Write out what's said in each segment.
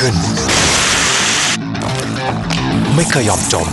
ขึ้น ไม่เคยยอมจม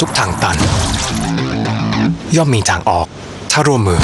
ทุกทางตัน ย่อมมีทางออก ถ้าร่วมมือ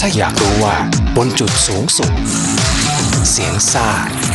ถ้าอยากรู้ว่าบนจุดสูงสุด เสียงซ่า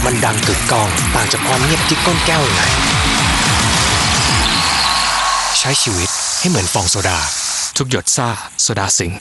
มันดังกึกก้องต่างจากความเงียบที่ก้นแก้วยังไง ใช้ชีวิตให้เหมือนฟองโซดา ทุกหยดซ่าโซดาสิง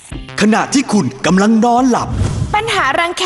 ขณะที่คุณกำลังนอนหลับ ปัญหารังแค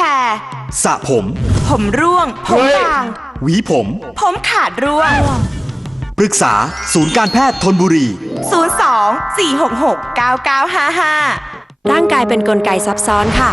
สระผม ผมร่วง ผมบาง หวีผม ผมขาดร่วง ปรึกษาศูนย์การแพทย์ทนบุรี 02 466 9955 ร่างกายเป็นนกลไกซับซ้อนค่ะ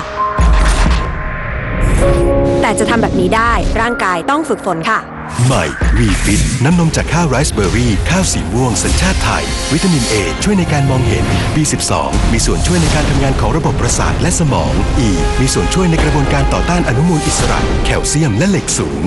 แต่จะทำแบบนี้ได้ร่างกายต้องฝึกฝนค่ะ ใหม่วีฟิตน้ำนมจากข้าวไรซ์เบอร์รี่ ข้าวสีม่วงสัญชาติไทย วิตามิน A ช่วยในการมองเห็น B12 มีส่วนช่วยในการทำงานของระบบประสาทและสมอง E มีส่วนช่วยในกระบวนการต่อต้านอนุมูลอิสระ แคลเซียมและเหล็กสูง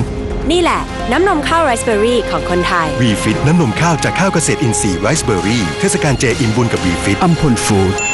นี่แหละ น้ำนมข้าวไรซ์เบอร์รี่ของคนไทย วีฟิตน้ำนมข้าวจากข้าวเกษตรอินทรีย์ไรซ์เบอร์รี่เทศกาลเจอิ่มบุญกับวีฟิตอัมพลฟู้ดเนื่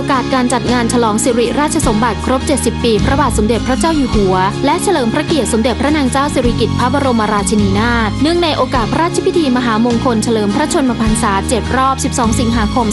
องในโอกาสการจัดงานฉลองสิริราชสมบัติครบ 70 ปี พระบาทสมเด็จพระเจ้าอยู่หัว และเฉลิมพระเกียรติสมเด็จพระนางเจ้าสิริกิติ์พระบรมราชินีนาถ เนื่องในโอกาสพระราชพิธีมหามงคลเฉลิมพระชนมพรรษา 7 รอบ 12 สิงหาคม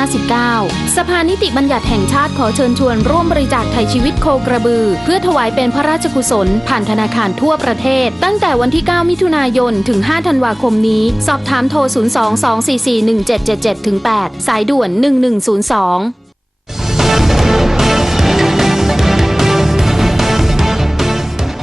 2559 สภานิติบัญญัติแห่งชาติขอเชิญชวนร่วมบริจาคไถ่ชีวิตโคกระบือ เพื่อถวายเป็นพระราชกุศล ผ่านธนาคารทั่วประเทศ ตั้งแต่วันที่ 9 มิถุนายน ถึง 5 ธันวาคมนี้ สอบถามโทร 022441777 8 สายด่วน 1102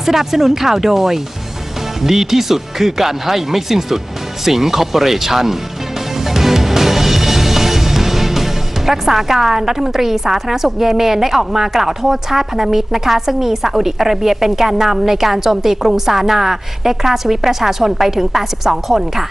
สนับสนุนข่าวโดย ดีที่สุดคือการให้ไม่สิ้นสุด สิงคอร์ปอเรชั่น รักษาการรัฐมนตรีสาธารณสุขเยเมนได้ออกมากล่าวโทษชาติพันธมิตรนะคะ ซึ่งมีซาอุดิอาระเบียเป็นแกนนำในการโจมตีกรุงซานา ได้ฆ่าชีวิตประชาชนไปถึง 82 คนค่ะ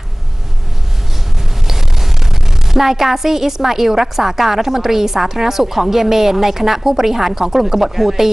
นายกาซีอิสมาอิล รักษาการรัฐมนตรีสาธารณสุขของเยเมน ในคณะผู้บริหารของกลุ่มกบฏฮูตี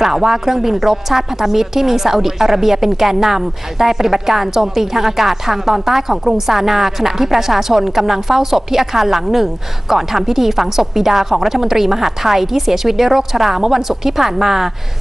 กล่าวว่าเครื่องบินรบชาติพันธมิตรที่มีซาอุดิอาระเบียเป็นแกนนำได้ปฏิบัติการโจมตีทางอากาศทางตอนใต้ของกรุงซานา ขณะที่ประชาชนกำลังเฝ้าศพที่อาคารหลังหนึ่ง ก่อนทำพิธีฝังศพบิดาของรัฐมนตรีมหาดไทยที่เสียชีวิตด้วยโรคชราเมื่อวันศุกร์ที่ผ่านมา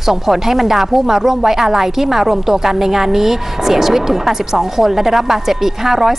ส่งผลให้บรรดาผู้มาร่วมไว้อาลัยที่มารวมตัวกันในงานนี้ เสียชีวิตถึง 82 คน และได้รับบาดเจ็บอีก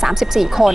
534 คน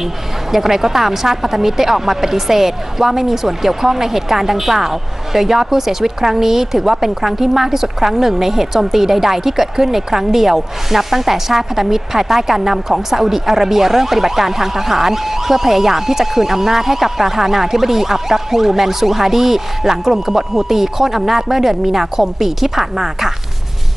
อย่างไรก็ตามชาติพันธมิตรได้ออกมาปฏิเสธ ว่าไม่มีส่วนเกี่ยวข้องในเหตุการณ์ดังกล่าว โดยยอดผู้เสียชีวิตครั้งนี้ถือว่าเป็นครั้งที่มากที่สุดครั้งหนึ่งในเหตุโจมตีใด ๆ ที่เกิดขึ้นในครั้งเดียว นับตั้งแต่ชาติพันธมิตรภายใต้การนำของซาอุดิอาระเบียเริ่มปฏิบัติการทางทหาร เพื่อพยายามที่จะคืนอำนาจให้กับประธานาธิบดีอับรับฮูแมนซูฮาดี หลังกลุ่มกบฏฮูตีโค่นอำนาจเมื่อเดือนมีนาคมปีที่ผ่านมาค่ะ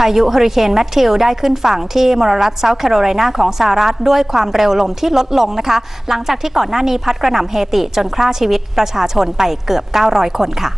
พายุเฮอริเคนแมทธิวได้ขึ้นฝั่งที่มรรัฐเซาท์แคโรไลนาของสหรัฐด้วยความเร็วลมที่ลดลงนะคะ หลังจากที่ก่อนหน้านี้พัดกระหน่ำเฮติจนฆ่าชีวิตประชาชนไปเกือบ 900 คนค่ะ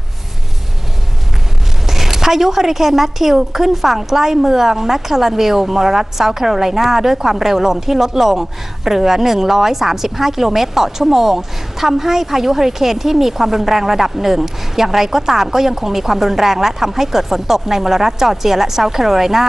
ายุเฮอริเคนแมทธิวขึ้นฝั่งใกล้เมืองแมคเคลันวิลล์มรัฐเซาท์แคโรไลนาด้วยความเร็วลมที่ลดลง เหลือ 135 กิโลเมตรต่อชั่วโมงทำให้พายุเฮอริเคนที่มีความรุนแรงระดับหนึ่ง อย่างไรก็ตามก็ยังคงมีความรุนแรง และทำให้เกิดฝนตกในมรัฐจอร์เจียและเซาท์แคโรไลนา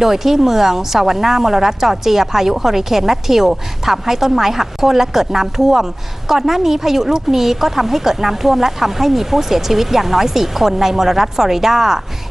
โดยที่เมืองซาวันนามรัฐจอร์เจีย พายุเฮอริเคนแมทธิวทำให้ต้นไม้หักโค่นและเกิดน้ำท่วม ก่อนหน้านี้พายุลูกนี้ก็ทำให้เกิดน้ำท่วม และทำให้มีผู้เสียชีวิตอย่างน้อย 4 คนในมรัฐฟลอริดา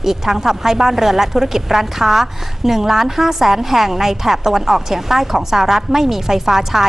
อีกทั้งทำให้บ้านเรือนและธุรกิจร้านค้า1ล้าน5แสนแห่งในแถบตะวันออกเฉียงใต้ของสหรัฐไม่มีไฟฟ้าใช้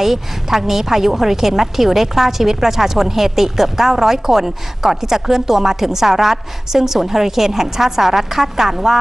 ทางนี้พายุเฮอริเคนแมทธิวได้ฆ่าชีวิตประชาชนเฮติเกือบ 900 คน ก่อนที่จะเคลื่อนตัวมาถึงสหรัฐ ซึ่งศูนย์เฮอริเคนแห่งชาติสหรัฐคาดการณ์ว่า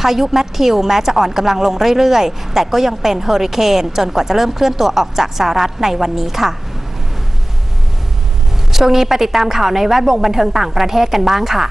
พายุแมทธิวแม้จะอ่อนกำลังลงเรื่อยๆ แต่ก็ยังเป็นเฮอริเคนจนกว่าจะเริ่มเคลื่อนตัวออกจากสหรัฐในวันนี้ค่ะ ช่วงนี้ไปติดตามข่าวในแวดวงบันเทิงต่างประเทศกันบ้างค่ะ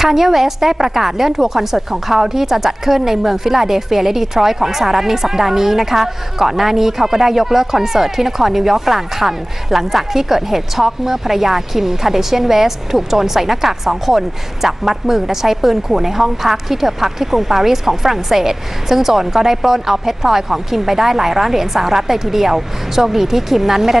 านเยเวสได้ประกาศเลื่อนทัวร์คอนเสิร์ตของเขาที่จะจัดขึ้นในเมืองฟิลาเดลเฟียและดีทรอยต์ของสหรัฐในสัปดาห์นี้นะคะ ก่อนหน้านี้เขาก็ได้ยกเลิกคอนเสิร์ตที่นครนิวยอร์กกลางคัน หลังจากที่เกิดเหตุช็อกเมื่อภรรยาคิมคาเดเชียนเวสถูกโจรใส่หน้ากากสองคน จับมัดมือและใช้ปืนขู่ในห้องพักที่เธอพักที่กรุงปารีสของฝรั่งเศส ซึ่งโจรก็ได้ปล้นเอาเพชรพลอยของคิมไปได้หลายล้านเหรียญสหรัฐเลยทีเดียวโชคดีที่คิมนั้นไม่ได้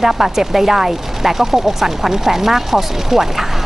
รับบาดเจ็บใด ๆ แต่ก็คงอกสั่นขวัญแขวนมากพอสมควรค่ะ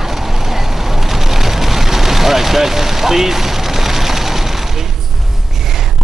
right, guys, please.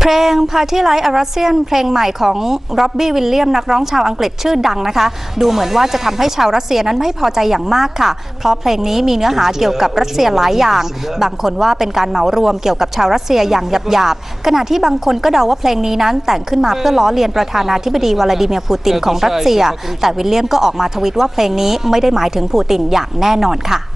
เพลง Party Like a Russian เพลงใหม่ของร็อบบี้วิลเลียมนักร้องชาวอังกฤษชื่อดังนะคะ ดูเหมือนว่าจะทำให้ชาวรัสเซียนั้นไม่พอใจอย่างมากค่ะ เพราะเพลงนี้มีเนื้อหาเกี่ยวกับรัสเซียหลายอย่าง บางคนว่าเป็นการเหมารวมเกี่ยวกับชาวรัสเซียอย่างหยาบๆขณะที่บางคนก็เดาว่าเพลงนี้นั้นแต่งขึ้นมาเพื่อล้อเลียนประธานาธิบดีวลาดิเมียร์ปูตินของรัสเซีย แต่วิลเลียมก็ออกมาทวิตว่าเพลงนี้ไม่ได้หมายถึงปูตินอย่างแน่นอนค่ะ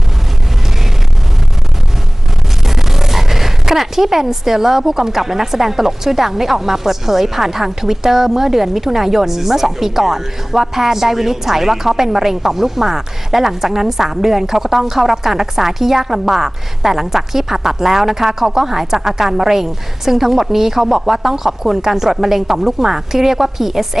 ขณะที่เบนสเตลเลอร์ผู้กำกับและนักแสดงตลกชื่อดังได้ออกมาเปิดเผยผ่านทางทวิตเตอร์เมื่อเดือนมิถุนายนเมื่อ 2 ปีก่อน ว่าแพทย์ได้วินิจฉัยว่าเขาเป็นมะเร็งต่อมลูกหมาก และหลังจากนั้น 3 เดือนเขาก็ต้องเข้ารับการรักษาที่ยากลำบาก แต่หลังจากที่ผ่าตัดแล้วนะคะ เขาก็หายจากอาการมะเร็ง ซึ่งทั้งหมดนี้เขาบอกว่าต้องขอบคุณการตรวจมะเร็งต่อมลูกหมากที่เรียกว่า PSA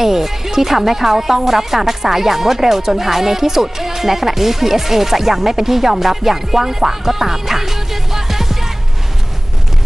ที่ทำให้เขาต้องรับการรักษาอย่างรวดเร็วจนหายในที่สุดในขณะนี้ PSA จะยังไม่เป็นที่ยอมรับอย่างกว้างขวางก็ตามค่ะ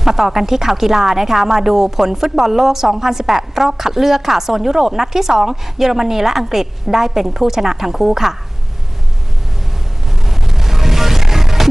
มาต่อกันที่ข่าวกีฬานะคะ มาดูผลฟุตบอลโลก 2018 รอบคัดเลือกค่ะ โซนยุโรปนัดที่ 2 เยอรมนีและอังกฤษได้เป็นผู้ชนะทั้งคู่ค่ะ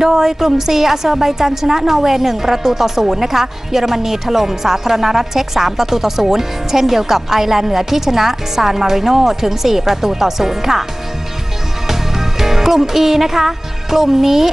โดยกลุ่ม C อาเซอร์ไบจันชนะนอร์เวย์1ประตูต่อศูนย์นะคะ เยอรมนีถล่มสาธารณรัฐเช็ก 3 ประตูต่อศูนย์เช่นเดียวกับไอร์แลนด์เหนือที่ชนะซานมาริโนถึง 4 ประตูต่อศูนย์ค่ะ กลุ่ม E นะคะ กลุ่มนี้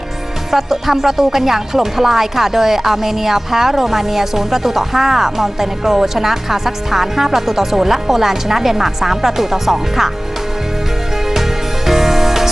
ทำประตูกันอย่างถล่มทลายค่ะ โดยอาร์เมเนียแพ้โรมาเนีย0ประตูต่อ 5 มอนเตเนโกรชนะคาซัคสถาน 5 ประตูต่อ 0 และโปแลนด์ชนะเดนมาร์ก 3 ประตูต่อ 2 ค่ะ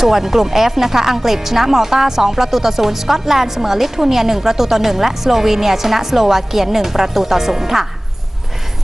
ส่วนกลุ่ม F นะคะ อังกฤษชนะมอลตา2 ประตูต่อ0สกอตแลนด์เสมอลิทัวเนีย 1 ประตูต่อ 1 และสโลวีเนีย ชนะสโลวาเกีย 1 ประตูต่อ0ค่ะ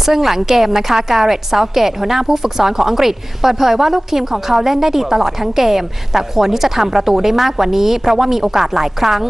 ซึ่งหลังเกมนะคะการ์เรตเซาเกตหัวหน้าผู้ฝึกสอนของอังกฤษ เปิดเผยว่าลูกทีมของเขาเล่นได้ดีตลอดทั้งเกม แต่ควรที่จะทำประตูได้มากกว่านี้ เพราะว่ามีโอกาสหลายครั้ง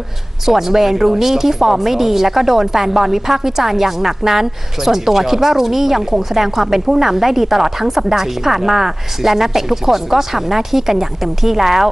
ส่วนเวนรูนี่ที่ฟอร์มไม่ดี แล้วก็โดนแฟนบอลวิพากษ์วิจารณ์อย่างหนักนั้น ส่วนตัวคิดว่ารูนี่ยังคงแสดงความเป็นผู้นำได้ดีตลอดทั้งสัปดาห์ที่ผ่านมา และนักเตะทุกคนก็ทำหน้าที่กันอย่างเต็มที่แล้ว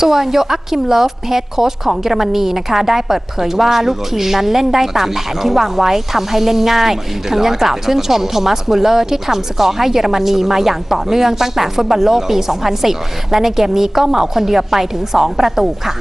ส่วนโยอักคิมเลิฟเฮดโค้ชของเยอรมนีนะคะได้เปิดเผยว่าลูกทีมนั้นเล่นได้ตามแผนที่วางไว้ทำให้เล่นง่ายทั้งยังกล่าวชื่นชมโทมัสมุลเลอร์ที่ทำสกอร์ให้เยอรมนีมาอย่างต่อเนื่องตั้งแต่ฟุตบอลโลกปี 2010 และในเกมนี้ก็เหมาคนเดียวไปถึง 2 ประตูค่ะ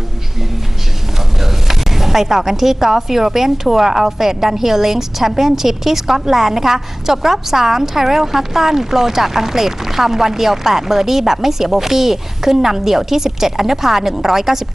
ไปต่อกันที่กอล์ฟยูโรเปียนทัวร์อัลเฟรดดันฮิลลิงส์แชมเปี้ยนชิพที่สกอตแลนด์นะคะ จบรอบ3ไทเรลฮัตตันโปรจากอังกฤษทำวันเดียว 8 เบอร์ดี้แบบไม่เสียโบกี้ ขึ้นนำเดี่ยวที่ 17 อันเดอร์พา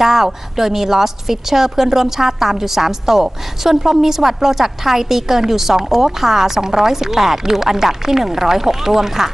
199 โดยมีลอสฟิชเชอร์เพื่อนร่วมชาติตามอยู่ 3 สโตก ส่วนพรมมีสวัสดิ์โปรจากไทยตีเกินอยู่ 2 โอเวอร์พา 218 อยู่อันดับที่ 106 ร่วมค่ะ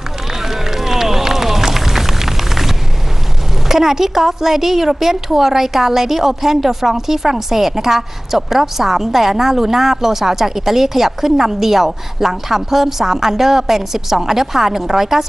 ขณะที่กอล์ฟเลดี้ยูโรเปียนทัวร์รายการ Lady Open de France ที่ฝรั่งเศสนะคะ จบรอบ 3 ไดอาน่าลูน่าโปรสาวจากอิตาลีขยับขึ้นนำเดี่ยว หลังทำเพิ่ม 3 อันเดอร์เป็น 12 อันเดอร์พา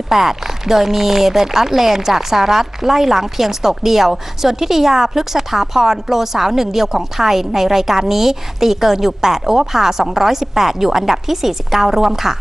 198 โดยมีเบนอัตเลนจากสหรัฐไล่หลังเพียงสโตกเดียว ส่วนทิติยาพฤกษถาพรโปรสาวหนึ่งเดียวของไทยในรายการนี้ ตีเกินอยู่ 8 โอเวอร์พา 218 อยู่อันดับที่ 49 ร่วมค่ะ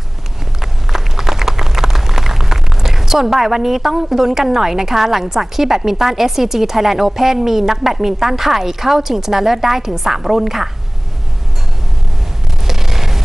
ส่วนบ่ายวันนี้ต้องลุ้นกันหน่อยนะคะ หลังจากที่แบดมินตัน SCG Thailand Open มีนักแบดมินตันไทยเข้าชิงชนะเลิศได้ถึง 3 รุ่นค่ะ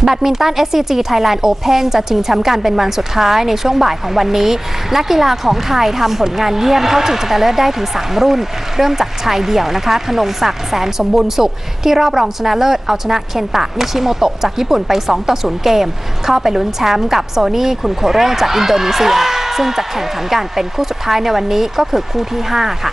แบดมินตัน SCG Thailand Open จะชิงแชมป์กันเป็นวันสุดท้ายในช่วงบ่ายของวันนี้ นักกีฬาของไทยทำผลงานเยี่ยมเข้าชิงชนะเลิศได้ถึง 3 รุ่น เริ่มจากชายเดี่ยวนะคะธนงศักดิ์แสนสมบูรณ์สุข ที่รอบรองชนะเลิศเอาชนะเคนตะนิชิโมโตะจากญี่ปุ่นไป 2 ต่อ 0 เกม เข้าไปลุ้นแชมป์กับโซนี่คุนโคโรจากอินโดนีเซีย ซึ่งจะแข่งขันกันเป็นคู่สุดท้ายในวันนี้ก็คือคู่ที่ 5 ค่ะ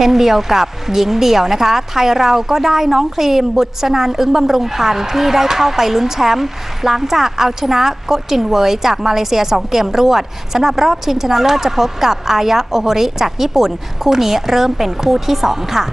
ช่นเดียวกับหญิงเดี่ยวนะคะ ไทยเราก็ได้น้องครีม บุตรสนันอึ้งบำรุงพันธ์ที่ได้เข้าไปลุ้นแชมป์หลังจากเอาชนะโกจินเวยจากมาเลเซีย 2 เกมรวดสำหรับรอบชิงชนะเลิศจะพบกับอายะโอโฮริจากญี่ปุ่น คู่นี้เริ่มเป็นคู่ที่ 2 ค่ะ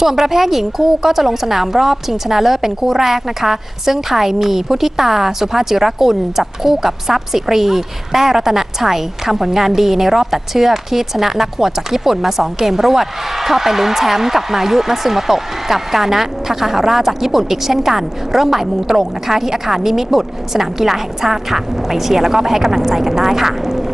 ส่วนประเภทหญิงคู่ก็จะลงสนามรอบชิงชนะเลิศเป็นคู่แรกนะคะ ซึ่งไทยมีพุทธิตาสุภาจิรกุล จับคู่กับทรัพย์สิรี แต้รัตนชัยทำผลงานดีในรอบตัดเชือกที่ชนะนักขวดจากญี่ปุ่นมา 2 เกมรวด เข้าไปลุ้นแชมป์กับมายุมัตสึโมโตะกับกานะทาคาฮาระจากญี่ปุ่นอีกเช่นกัน เริ่มบ่ายโมงตรงนะคะ ที่อาคารนิมิตบุตร สนามกีฬาแห่งชาติค่ะ ไปเชียร์แล้วก็ไปให้กำลังใจกันได้ค่ะ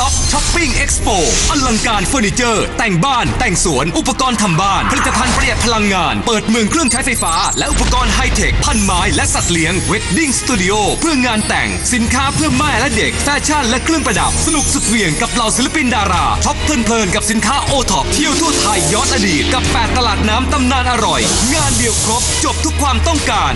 กัน One Stop Shopping Expo อลังการเฟอร์นิเจอร์ แต่งบ้าน แต่งสวน อุปกรณ์ทำบ้าน ผลิตภัณฑ์ประหยัดพลังงาน เปิดเมืองเครื่องใช้ไฟฟ้า และอุปกรณ์ไฮเทค พันไม้และสัตว์เลี้ยง Wedding Studio เพื่องานแต่ง สินค้าเพื่อแม่และเด็ก แฟชั่นและเครื่องประดับ สนุกสุดเหวี่ยงกับเหล่าศิลปินดาราช็อปเพลินๆกับสินค้าโอท็อปเที่ยวทั่วไทยย้อนอดีตกับ 8 ตลาดน้ำตำนานอร่อย งานเดียวครบ จบทุกความต้องการ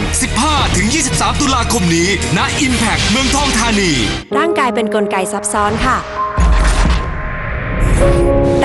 15-23 ตุลาคมนี้ณ Impact เมืองทองธานี ร่างกายเป็นนกลไกซับซ้อนค่ะ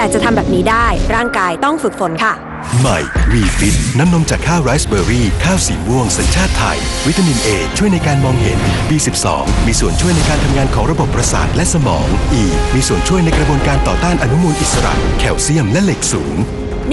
แต่จะทำแบบนี้ได้ร่างกายต้องฝึกฝนค่ะ ใหม่วีฟิตน้ำนมจากข้าวไรซ์เบอร์รี่ ข้าวสีม่วงสัญชาติไทย วิตามิน A ช่วยในการมองเห็น B12 มีส่วนช่วยในการทำงานของระบบประสาทและสมอง E มีส่วนช่วยในกระบวนการต่อต้านอนุมูลอิสระ แคลเซียมและเหล็กสูง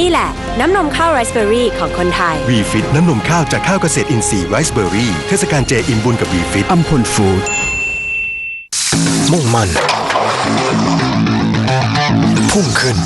นี่แหละ น้ำนมข้าวไรซ์เบอร์รี่ของคนไทย วีฟิตน้ำนมข้าวจากข้าวเกษตรอินทรีย์ไรซ์เบอร์รี่ เทศกาลเจอิ่มบุญกับวีฟิตอัมพลฟู้ดมุ่งมั่น พุ่งขึ้น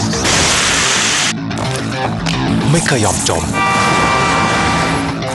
ไม่เคยยอมจม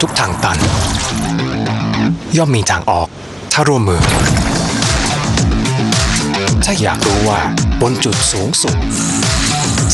ทุกทางตัน ย่อมมีทางออก ถ้าร่วมมือ ถ้าอยากรู้ว่าบนจุดสูงสุด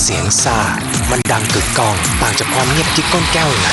เสียงซ่า มันดังกึกก้องต่างจากความเงียบที่ก้นแก้วยังไง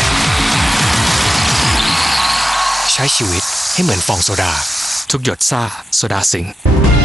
ใช้ชีวิตให้เหมือนฟองโซดา ทุกหยดซ่า โซดาสิง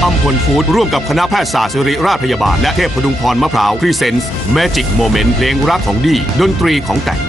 อัมพลฟู้ดร่วมกับคณะแพทยศาสตร์ศิริราชพยาบาล และเทพพดุงพรมะพร้าวพรีเซนส์ Magic Moment เพลงรักของดี ดนตรีของแต่ง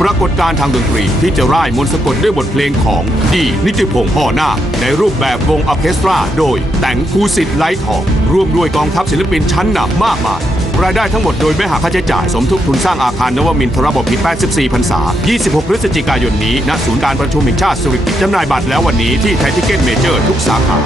ปรากฏการณ์ทางดนตรีที่จะร่ายมนต์สะกดด้วยบทเพลงของดี นิติพงษ์พ่อหน้า ในรูปแบบวงออเคสตรา โดย แต่งภูสิทธิ์ไลท์ทองร่วมด้วยกองทัพศิลปินชั้นนำมากมายรายได้ทั้งหมดโดยไม่หักค่าใช้จ่ายสมทบทุนสร้างอาคารนวมินทรบพิต84พรรษา 26 พฤศจิกายนนี้ ณ ศูนย์การประชุมแห่งชาติสุริกิจจำหน่ายบัตรแล้ววันนี้ที่ไทยทิเก็ตเมเจอร์ทุกสาขา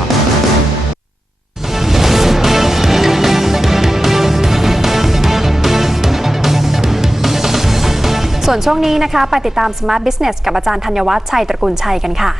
ส่วนช่วงนี้นะคะ ไปติดตาม Smart Business กับอาจารย์ธัญวัฒน์ชัยตระกูลชัยกันค่ะ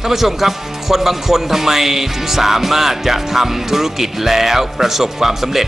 ท่านผู้ชมครับ คนบางคนทำไมถึงสามารถจะทำธุรกิจแล้วประสบความสำเร็จ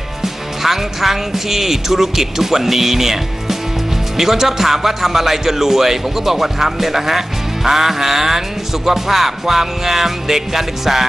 ทั้งทั้งที่ธุรกิจทุกวันนี้เนี่ย มีคนชอบถามว่าทำอะไรจะรวย ผมก็บอกว่าทำเนี่ยแหละฮะ อาหารสุขภาพ ความงามเด็กการศึกษา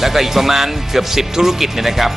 แล้วก็อีกประมาณเกือบ 10 ธุรกิจเนี่ยนะครับ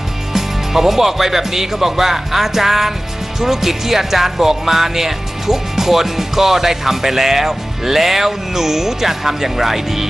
พอผมบอกไปแบบนี้เขาบอกว่าอาจารย์ธุรกิจที่อาจารย์บอกมาเนี่ยทุกคนก็ได้ทำไปแล้ว แล้วหนูจะทำอย่างไรดี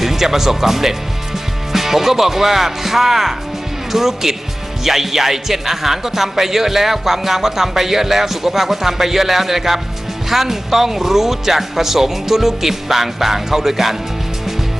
ถึงจะประสบความสำเร็จ ผมก็บอกว่าถ้าธุรกิจใหญ่ ๆ เช่นอาหารก็ทำไปเยอะแล้ว ความงามก็ทำไปเยอะแล้ว สุขภาพก็ทำไปเยอะแล้วเนี่ยนะครับ ท่านต้องรู้จักผสมธุรกิจต่างๆ เข้าด้วยกัน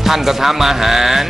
ท่านก็ทำอาหาร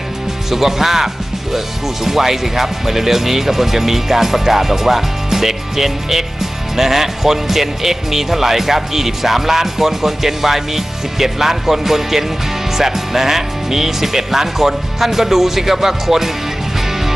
สุขภาพเพื่อผู้สูงวัยสิครับเมื่อเร็วๆนี้ก็คงจะมีการประกาศบอกว่าเด็ก Gen X นะฮะคน Gen X มีเท่าไหร่ครับ 23 ล้านคน คน Gen Y มี 17 ล้านคน คน Gen Z นะฮะมี 11 ล้านคน ท่านก็ดูสิครับว่าคน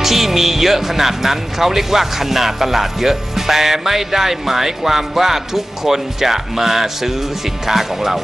ที่มีเยอะขนาดนั้นเขาเรียกว่าขนาดตลาดเยอะ แต่ไม่ได้หมายความว่าทุกคนจะมาซื้อสินค้าของเรา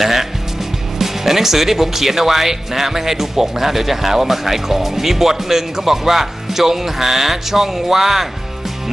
นะฮะ ในหนังสือที่ผมเขียนเอาไว้นะฮะไม่ให้ดูปกนะฮะเดี๋ยวจะหาว่ามาขายของ มีบทหนึ่งเขาบอกว่าจงหาช่องว่าง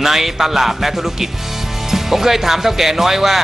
ในตลาดและธุรกิจ ผมเคยถามเท่าแก่น้อยว่า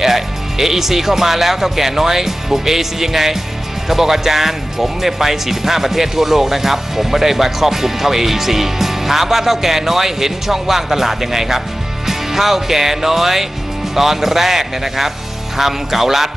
เอ่อ AEC เข้ามาแล้วเท่าแก่น้อยบุก AEC ยังไงเขาบอกอาจารย์ผมเนี่ยไป 45 ประเทศทั่วโลกนะครับ ผมไม่ได้มาครอบคลุมเท่า AEC ถามว่าเท่าแก่น้อยเห็นช่องว่างตลาดยังไงครับ เท่าแก่น้อยตอนแรกเนี่ยนะครับทำเก๋าลัด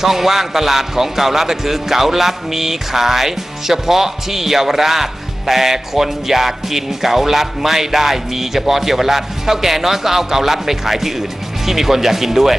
ช่องว่างตลาดของเกาลัดก็คือเกาลัดมีขาย เฉพาะที่เยาวราช แต่คนอยากกินเกาลัดไม่ได้มีเฉพาะที่เยาวราชเท่าแก่น้อยก็เอาเกาลัดไปขายที่อื่น ที่มีคนอยากกินด้วย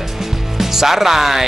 สาหร่าย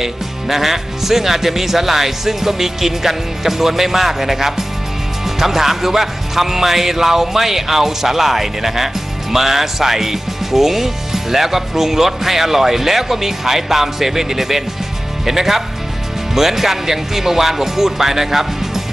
นะฮะซึ่งอาจจะมีสาหร่ายซึ่งก็มีกินกันจำนวนไม่มากเลยนะครับคำถามคือว่าทำไมเราไม่เอาสาหร่ายเนี่ยนะฮะมาใส่ถุงแล้วก็ปรุงรสให้อร่อย แล้วก็มีขายตามเซเว่นอีเลเว่นเห็นไหมครับ เหมือนกันอย่างที่เมื่อวานผมพูดไปนะครับ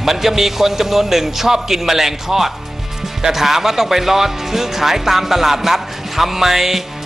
มันจะมีคนจำนวนหนึ่งชอบกินแมลงทอด แต่ถามว่าต้องไปรอซื้อขายตามตลาดนัดทำไม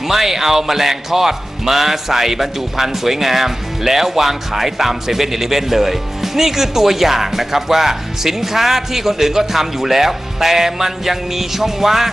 ไม่เอาแมลงทอด มาใส่บรรจุภัณฑ์สวยงาม แล้ววางขายตามเซเว่นเอเลเว่นเลย นี่คือตัวอย่างนะครับว่าสินค้าที่คนอื่นก็ทำอยู่แล้ว แต่มันยังมีช่องว่าง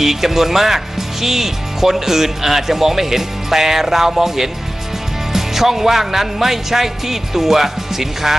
อีกจำนวนมากที่คนอื่นอาจจะมองไม่เห็น แต่เรามองเห็น ช่องว่างนั้นไม่ใช่ที่ตัวสินค้า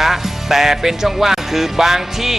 แต่เป็นช่องว่างคือบางที่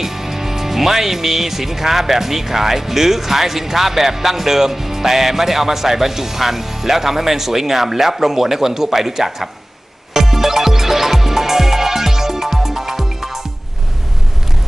ไม่มีสินค้าแบบนี้ขาย หรือขายสินค้าแบบดั้งเดิม แต่ไม่ได้เอามาใส่บรรจุภัณฑ์แล้วทำให้มันสวยงาม แล้วโปรโมทให้คนทั่วไปรู้จักครับ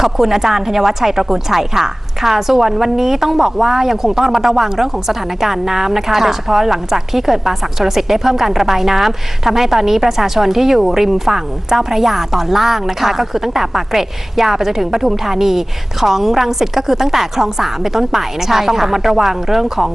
ขอบคุณอาจารย์ธัญวัฒน์ชัยตระกูลชัยค่ะ ค่ะ ส่วนวันนี้ต้องบอกว่ายังคงต้องระมัดระวังเรื่องของสถานการณ์น้ำนะคะค่ะโดยเฉพาะหลังจากที่เขื่อนป่าสักชลสิทธิ์ได้เพิ่มการระบายน้ำทำให้ตอนนี้ประชาชนที่อยู่ริมฝั่งเจ้าพระยาตอนล่างนะคะค่ะก็คือตั้งแต่ปากเกร็ดยาวไปจนถึงปทุมธานีของรังสิตก็คือตั้งแต่คลองสามเป็นต้นไปนะใช่คะค่ะต้องระมัดระวังเรื่องของ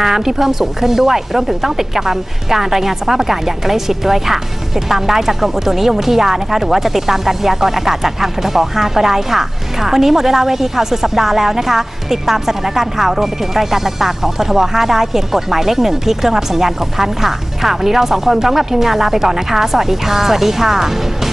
น้ำที่เพิ่มสูงขึ้นด้วย รวมถึงต้องติดตามการรายงานสภาพอากาศอย่างใกล้ชิดด้วยค่ะ ติดตามได้จากกรมอุตุนิยมวิทยานะคะ หรือว่าจะติดตามการพยากรณ์อากาศจากทางททบ5ก็ได้ค่ะค่ะวันนี้หมดเวลาเวทีข่าวสุดสัปดาห์แล้วนะคะ ติดตามสถานการณ์ข่าวรวมไปถึงรายการต่างๆของททบ5ได้เพียงกดหมายเลขหนึ่งที่เครื่องรับสัญญาณของท่านค่ะ ค่ะ วันนี้เราสองคนพร้อมกับทีมงานลาไปก่อนนะคะ สวัสดีค่ะ สวัสดีค่ะ